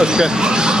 Okay.